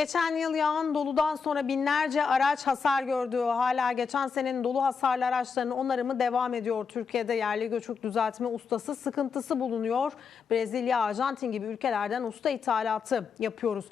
Geçen yıl yağan doludan sonra binlerce araç hasar gördü. Hala geçen senenin dolu hasarlı araçlarının onarımı devam ediyor. Türkiye'de yerli göçük düzeltme ustası sıkıntısı bulunuyor. Brezilya, Arjantin gibi ülkelerden usta ithalatı yapıyoruz.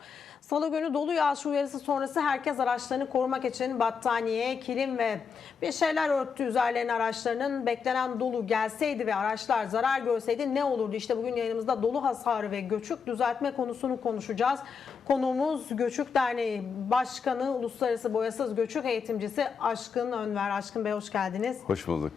Salı günü dolu yağış uyarısı sonrası herkes araçlarını korumak için battaniye, kilim ve bir şeyler örttü üzerlerine araçlarının. Beklenen dolu gelseydi ve araçlar zarar görseydi ne olurdu? İşte bugün yayınımızda dolu hasarı ve göçük düzeltme konusunu konuşacağız. Konuğumuz Göçük Derneği Başkanı, Uluslararası Boyasız Göçük Eğitimcisi Aşkın Önver. Aşkın Bey hoş geldiniz. Hoş bulduk.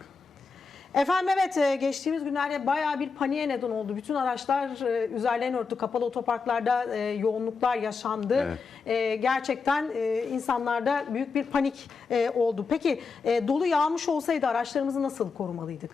Efendim evet e, geçtiğimiz günlerde bayağı bir paniğe neden oldu. Bütün araçlar e, üzerlerini örttü. Kapalı otoparklarda e, yoğunluklar yaşandı. Evet. Gerçekten insanlarda büyük bir panik oldu. Peki dolu yağmış olsaydı araçlarımızı nasıl korumalıydık?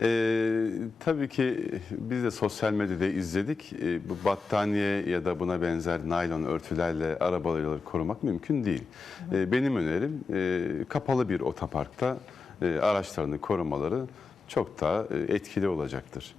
Ee, tabii ki biz de sosyal medyada izledik. Ee, bu battaniye ya da buna benzer naylon örtülerle arabaları korumak mümkün değil. Ee, benim önerim e, kapalı bir otoparkta e, araçlarını korumaları çok daha e, etkili olacaktır.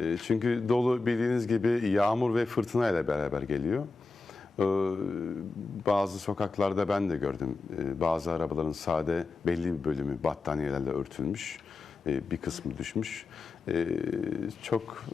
E, çünkü dolu bildiğiniz gibi yağmur ve fırtına ile beraber geliyor. Ee, Bazı sokaklarda ben de gördüm. Bazı arabaların sade belli bir bölümü battaniyelerle örtülmüş. Bir kısmı düşmüş. Çok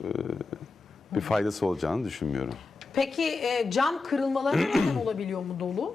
e, bir faydası olacağını düşünmüyorum. Peki e, cam kırılmaları neden olabiliyor mu dolu?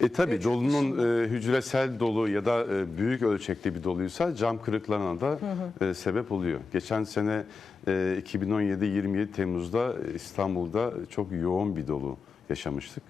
E tabii Göçük dolunun e, hücresel dolu ya da e, büyük ölçekli bir doluysa cam kırıklarına da e, sebep oluyor. Geçen sene e, 2017 27 Temmuz'da İstanbul'da çok yoğun bir dolu yaşamıştık.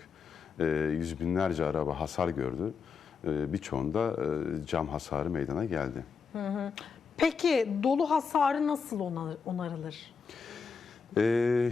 E, yüz binlerce araba hasar gördü. E, birçoğunda e, cam hasarı meydana geldi. Peki dolu hasarı nasıl onar- onarılır? Ee,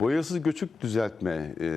boyasız göçük düzeltme e,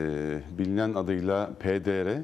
bilinen adıyla PDR e,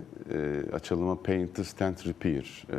açılımı Paint Stent Repair e,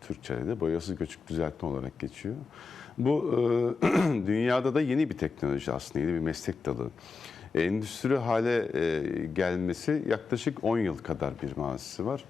Türkçe'de de boyasız göçük düzeltme olarak geçiyor. Bu e, dünyada da yeni bir teknoloji aslında yeni bir meslek dalı. E, endüstri hale e, gelmesi yaklaşık 10 yıl kadar bir mazisi var.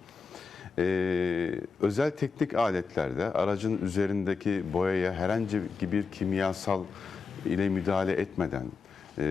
Ee, özel teknik aletlerde aracın üzerindeki boyaya herhangi bir kimyasal ile müdahale etmeden, e,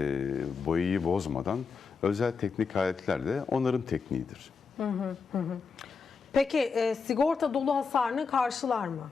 boyayı bozmadan özel teknik aletlerde onarım tekniğidir. Peki e, sigorta dolu hasarını karşılar mı?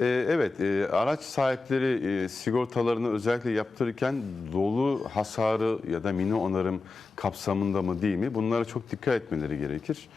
Ee, evet, e, araç sahipleri e, sigortalarını özellikle yaptırırken dolu hasarı ya da mini onarım kapsamında mı değil mi? Bunlara çok dikkat etmeleri gerekir.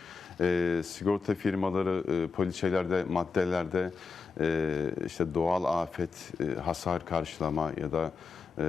E, sigorta firmaları e, poliçelerde, maddelerde e, işte doğal afet, e, hasar karşılama ya da e,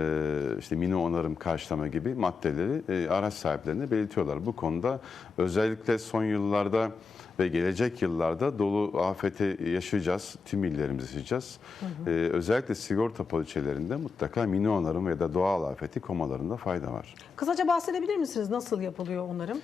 işte mini onarım karşılama gibi maddeleri e, araç sahiplerine belirtiyorlar. Bu konuda özellikle son yıllarda ve gelecek yıllarda dolu afeti yaşayacağız. Tüm illerimizi yaşayacağız. Ee, özellikle sigorta poliçelerinde mutlaka mini onarım ya da doğal afeti komalarında fayda var. Kısaca bahsedebilir misiniz nasıl yapılıyor onarım?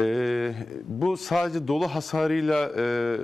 Ee, bu sadece dolu hasarıyla e,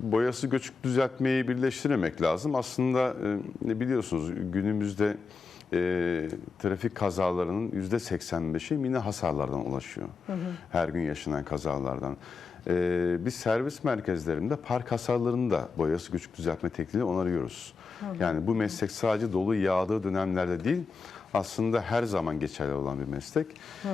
boyası göçük düzeltmeyi birleştirmemek lazım. Aslında e, biliyorsunuz günümüzde e, trafik kazalarının yüzde 85'i mini hasarlardan ulaşıyor. Her gün yaşanan kazalardan. E, biz servis merkezlerinde park hasarlarını da boyası göçük düzeltme tekniğiyle onarıyoruz. Yani bu meslek sadece dolu yağdığı dönemlerde değil, aslında her zaman geçerli olan bir meslek.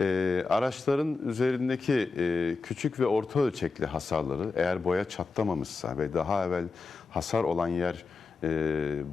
Ee, araçların üzerindeki e, küçük ve orta ölçekli hasarları eğer boya çatlamamışsa ve daha evvel hasar olan yer e,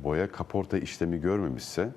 boya kaporta işlemi görmemişse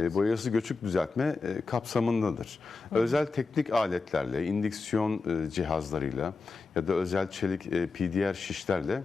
e, boyası göçük düzeltme e, kapsamındadır. Özel teknik aletlerle, indüksiyon e, cihazlarıyla ya da özel çelik e, PDR şişlerle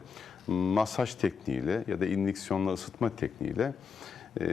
masaj tekniğiyle ya da indüksiyonla ısıtma tekniğiyle e,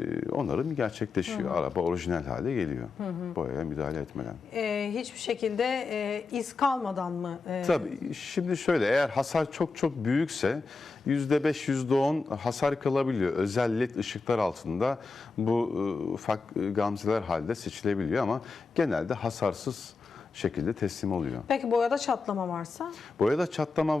onarım gerçekleşiyor. Araba orijinal hale geliyor. Boyaya müdahale etmeden. E, hiçbir şekilde e, iz kalmadan mı? e, Tabii şimdi şöyle eğer hasar çok çok büyükse %5 %10 hasar kalabiliyor. Özel led ışıklar altında bu e, ufak e, gamzeler halde seçilebiliyor ama genelde hasarsız şekilde teslim oluyor. Peki boyada çatlama varsa? Boyada çatlama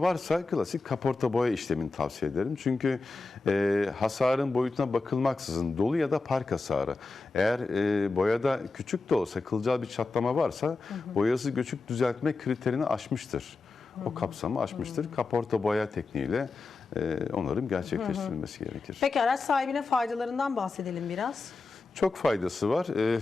varsa klasik kaporta boya işlemini tavsiye ederim. Çünkü e, hasarın boyutuna bakılmaksızın dolu ya da park hasarı. Eğer e, boyada küçük de olsa kılcal bir çatlama varsa boyası göçük düzeltme kriterini aşmıştır. O kapsamı aşmıştır. Kaporta boya tekniğiyle e, onarım gerçekleştirilmesi gerekir. Peki araç sahibine faydalarından bahsedelim biraz. Çok faydası var. Ee,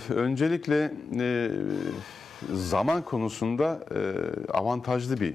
öncelikle e, zaman konusunda e, avantajlı bir e,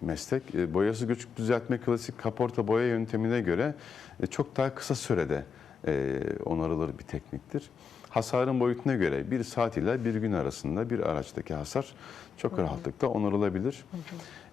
meslek. E, boyası göçük düzeltme klasik kaporta boya yöntemine göre e, çok daha kısa sürede e, onarılır bir tekniktir. Hasarın boyutuna göre bir saat ile bir gün arasında bir araçtaki hasar çok rahatlıkla onarılabilir.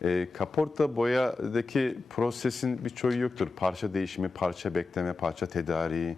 E, kaporta boyadaki prosesin birçoğu yoktur. Parça değişimi, parça bekleme, parça tedariği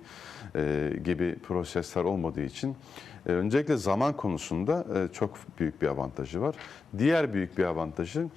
e, gibi prosesler olmadığı için e, öncelikle zaman konusunda e, çok büyük bir avantajı var. Diğer büyük bir avantajı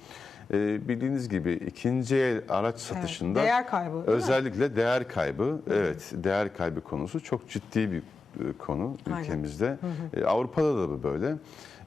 e, bildiğiniz gibi ikinci el araç satışında değer kaybı, özellikle değer kaybı evet değer kaybı konusu çok ciddi bir e, konu Aynen. ülkemizde. E, Avrupa'da da bu böyle.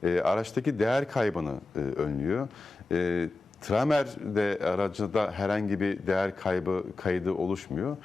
E, araçtaki değer kaybını e, önlüyor. E, Tramer'de aracında herhangi bir değer kaybı kaydı oluşmuyor.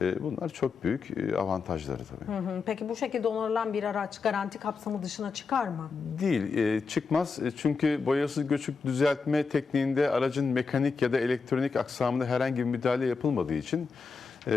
E, bunlar çok büyük e, avantajları tabii. Hı hı. Peki bu şekilde onarılan bir araç garanti kapsamı dışına çıkar mı? Değil, e, çıkmaz. E, Çünkü boyasız göçük düzeltme tekniğinde aracın mekanik ya da elektronik aksamında herhangi bir müdahale yapılmadığı için e,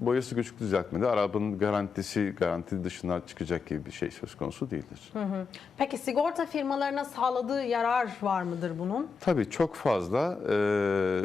boyası göçük düzeltmede arabanın garantisi garanti dışına çıkacak gibi bir şey söz konusu değildir. Hı hı. Peki sigorta firmalarına sağladığı yarar var mıdır bunun? Tabii çok fazla. e,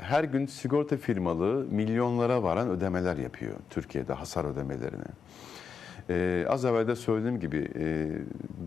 her gün sigorta firmalı milyonlara varan ödemeler yapıyor Türkiye'de hasar ödemelerini. E, az evvel de söylediğim gibi e,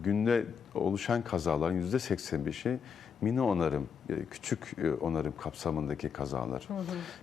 günde oluşan kazaların yüzde 85'i mini onarım, e, küçük e, onarım kapsamındaki kazalar.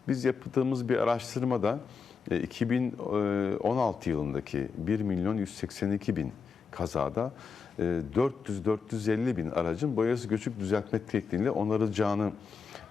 Biz yaptığımız bir araştırmada e, 2016 yılındaki 1 milyon 182 bin kazada e, 400-450 bin aracın boyası göçük düzeltme tekniğiyle onarılacağını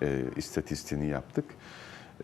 e, istatistiğini yaptık.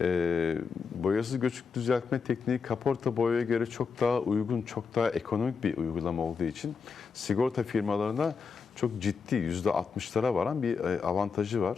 E, boyasız göçük düzeltme tekniği kaporta boyaya göre çok daha uygun, çok daha ekonomik bir uygulama olduğu için sigorta firmalarına çok ciddi %60'lara varan bir e, avantajı var.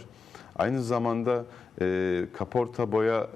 Aynı zamanda e, kaporta boya e,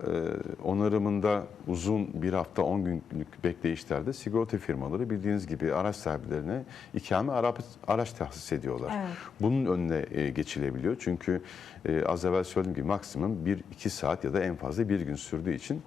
onarımında uzun bir hafta 10 günlük bekleyişlerde sigorta firmaları bildiğiniz gibi araç sahiplerine ikame araç, araç tahsis ediyorlar. Evet. Bunun önüne e, geçilebiliyor. Çünkü e, az evvel söylediğim gibi maksimum 1-2 saat ya da en fazla bir gün sürdüğü için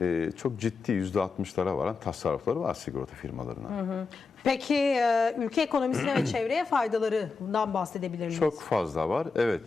e, çok ciddi %60'lara varan tasarrufları var sigorta firmalarına. Peki e, ülke ekonomisine ve çevreye faydalarından bahsedebilir miyiz? Çok fazla var. Evet.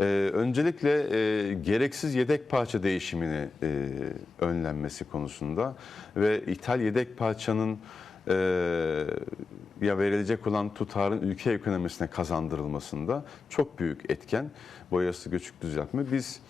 Ee, öncelikle e, gereksiz yedek parça değişimini e, önlenmesi konusunda ve ithal yedek parçanın e, ya verilecek olan tutarın ülke ekonomisine kazandırılmasında çok büyük etken boyası göçük düzeltme. Biz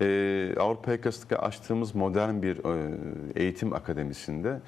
e, Avrupa yakasında açtığımız modern bir e, eğitim akademisinde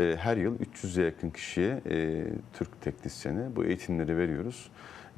e, her yıl 300'e yakın kişiye e, Türk teknisyeni bu eğitimleri veriyoruz.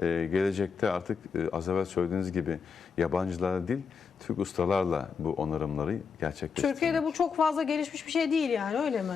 E, gelecekte artık e, az evvel söylediğiniz gibi yabancılarla değil, Türk ustalarla bu onarımları gerçekleştirmek. Türkiye'de bu çok fazla gelişmiş bir şey değil yani öyle mi?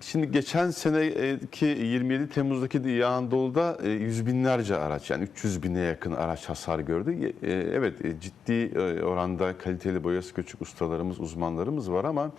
Şimdi geçen seneki 27 Temmuz'daki yağan doluda e, yüz binlerce araç yani 300 bine yakın araç hasar gördü. Evet ciddi oranda kaliteli boyası göçük ustalarımız, uzmanlarımız var ama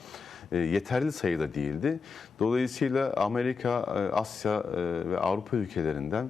yeterli sayıda değildi. Dolayısıyla Amerika, e, Asya e, ve Avrupa ülkelerinden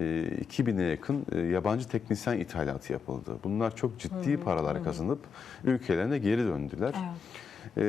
e, 2000'e yakın e, yabancı teknisyen ithalatı yapıldı. Bunlar çok ciddi paralar kazanıp ülkelerine geri döndüler. E,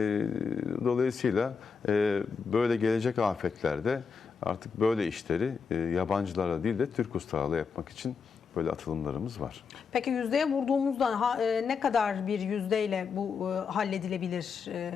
Dolayısıyla e, böyle gelecek afetlerde artık böyle işleri e, yabancılarla değil de Türk ustalarla yapmak için böyle atılımlarımız var. Peki yüzdeye vurduğumuzda e, ne kadar bir yüzdeyle bu e, halledilebilir e,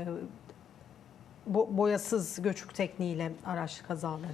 bo- boyasız göçük tekniğiyle araç kazaları?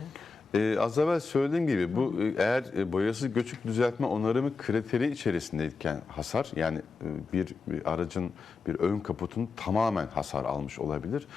Ee, az evvel söylediğim gibi bu e, eğer e, boyası göçük düzeltme onarımı kriteri içerisindeyken hasar yani e, bir, bir aracın bir ön kaputun tamamen hasar almış olabilir.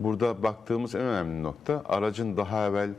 Burada baktığımız en önemli nokta aracın daha evvel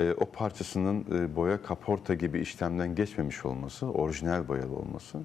e, o parçasının e, boya kaporta gibi işlemden geçmemiş olması, orijinal boyalı olması.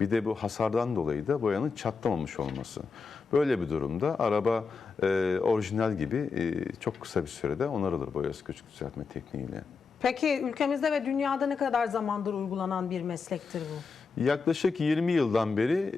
Bir de bu hasardan dolayı da boyanın çatlamamış olması. Böyle bir durumda araba e, orijinal gibi e, çok kısa bir sürede onarılır boyası küçük düzeltme tekniğiyle. Peki ülkemizde ve dünyada ne kadar zamandır uygulanan bir meslektir bu? Yaklaşık 20 yıldan beri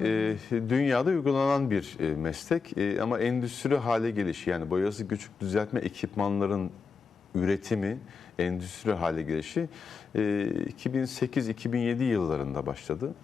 e, dünyada uygulanan bir e, meslek E, ama endüstri hale gelişi yani boyası küçük düzeltme ekipmanların üretimi, endüstri hale gelişi e, 2008-2007 yıllarında başladı.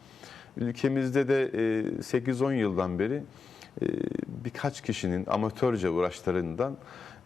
Ülkemizde de e, 8-10 yıldan beri e, birkaç kişinin amatörce uğraşlarından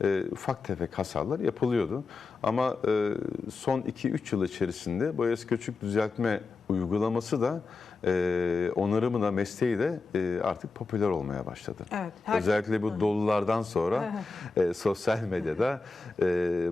e, ufak tefek hasarlar yapılıyordu. Ama e, son 2-3 yıl içerisinde boyası göçük düzeltme uygulaması da e, onarımı da mesleği de e, artık popüler olmaya başladı. Evet, her- Özellikle bu dolulardan sonra e, sosyal medyada e,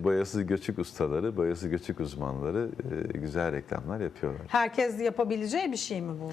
boyası göçük ustaları, boyası göçük uzmanları e, güzel reklamlar yapıyorlar. Herkes yapabileceği bir şey mi bu?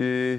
Ee,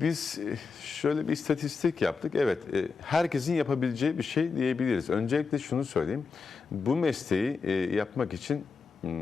biz e, şöyle bir istatistik yaptık. Evet, e, herkesin yapabileceği bir şey diyebiliriz. Öncelikle şunu söyleyeyim. Bu mesleği e, yapmak için hmm,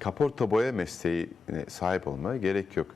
kaporta boya mesleğine sahip olmaya gerek yok.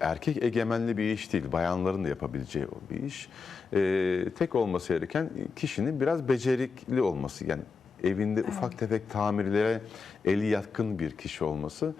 Erkek egemenli bir iş değil, bayanların da yapabileceği bir iş. Tek olması gereken kişinin biraz becerikli olması. Yani evinde ufak tefek tamirlere eli yatkın bir kişi olması.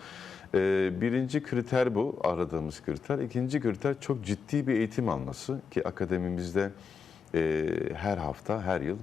Ee, Birinci kriter bu, aradığımız kriter. İkinci kriter çok ciddi bir eğitim alması ki akademimizde e, her hafta, her yıl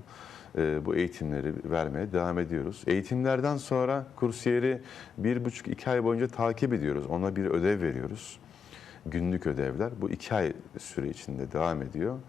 e, bu eğitimleri vermeye devam ediyoruz. Eğitimlerden sonra kursiyeri bir buçuk iki ay boyunca takip ediyoruz. Ona bir ödev veriyoruz. Günlük ödevler. Bu iki ay süre içinde devam ediyor.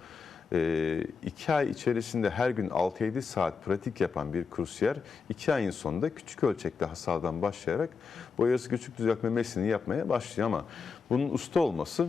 E, iki ay içerisinde her gün 6-7 saat pratik yapan bir kursiyer iki ayın sonunda küçük ölçekli hasardan başlayarak boyası küçük düzeltme mesleğini yapmaya başlıyor ama bunun usta olması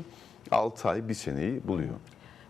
6 ay bir seneyi buluyor.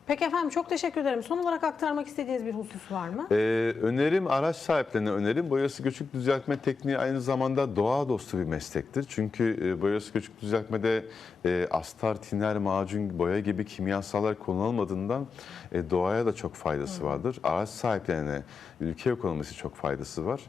Peki efendim çok teşekkür ederim. Son olarak aktarmak istediğiniz bir husus var mı? Ee, önerim araç sahiplerine önerim boyası göçük düzeltme tekniği aynı zamanda doğa dostu bir meslektir. Çünkü e, boyası göçük düzeltmede e, astar, tiner, macun, boya gibi kimyasallar kullanılmadığından e, doğaya da çok faydası vardır. Araç sahiplerine, ülke ekonomisi çok faydası var.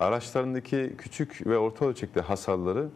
Araçlarındaki küçük ve orta ölçekli hasarları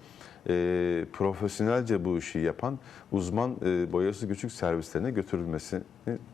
e, profesyonelce bu işi yapan uzman e, boyası göçük servislerine götürülmesini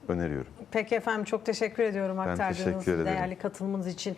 öneriyorum. Peki efendim çok teşekkür ediyorum aktardığınız teşekkür ederim. değerli katılımınız için.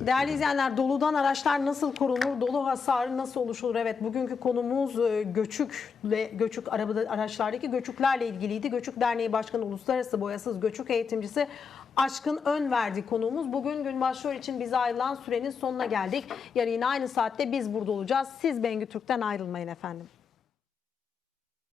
Değerli izleyenler doludan araçlar nasıl korunur? Dolu hasarı nasıl oluşur? Evet bugünkü konumuz e, göçük ve göçük arabada araçlardaki göçüklerle ilgiliydi. Göçük Derneği Başkanı Uluslararası Boyasız Göçük Eğitimcisi Aşkın Ön verdi konuğumuz. Bugün gün başlıyor için bize ayrılan sürenin sonuna geldik. Yarın yine aynı saatte biz burada olacağız. Siz Bengü Türk'ten ayrılmayın efendim.